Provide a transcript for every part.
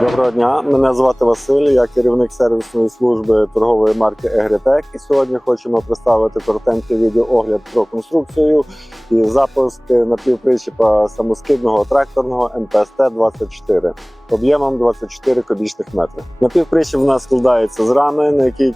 Доброго дня, мене звати Василь, я керівник сервісної служби торгової марки Егрітек. І сьогодні хочемо представити коротенький відеоогляд про конструкцію і запуск напівпричіпа самоскидного тракторного МПСТ-24 об'ємом 24 кубічних метри. Напівпричіп в нас складається з рами, на якій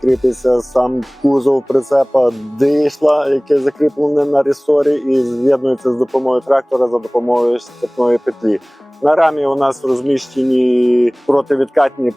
кріпиться сам кузов прицепа дишла, яке закріплене на рісорі, і з'єднується з допомогою трактора за допомогою степної петлі. На рамі у нас розміщені противідкатні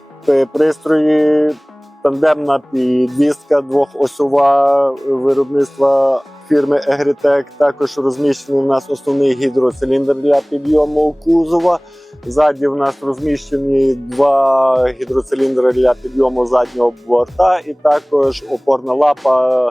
пристрої, тандемна підвізка двохосьова виробництва фірми Егрітек. Також розміщений у нас основний гідроциліндр для підйому кузова. Ззаді в нас розміщені два гідроциліндри для підйому заднього борта, і також опорна лапа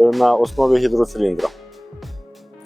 е, на основі гідроциліндра.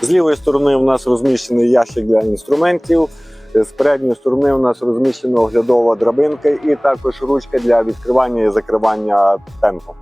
З лівої сторони у нас розміщений ящик для інструментів. З передньої сторони у нас розміщена оглядова драбинка і також ручка для відкривання і закривання тенку.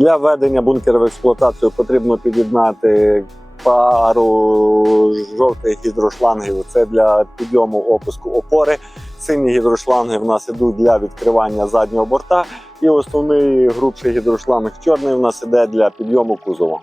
Для введення бункера в експлуатацію потрібно під'єднати пару жовтих гідрошлангів. Це для підйому опуску опори. Сині гідрошланги в нас ідуть для відкривання заднього борта. І основний грубший гідрошланг чорний в нас іде для підйому кузова.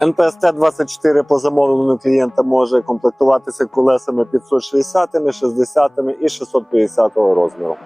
НПСТ-24 по замовленню клієнта може комплектуватися колесами 560, 60 і 650 розміру.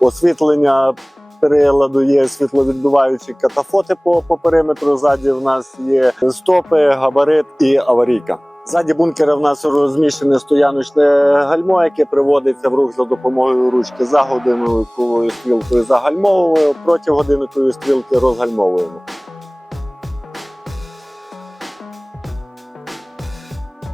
Освітлення приладу є світловідбиваючі катафоти по, по периметру. Ззаді в нас є стопи, габарит і аварійка. Ззаді бункера в нас розміщене стояночне гальмо, яке приводиться в рух за допомогою ручки за годинниковою стрілкою загальмовуємо, проти годинникової стрілки розгальмовуємо.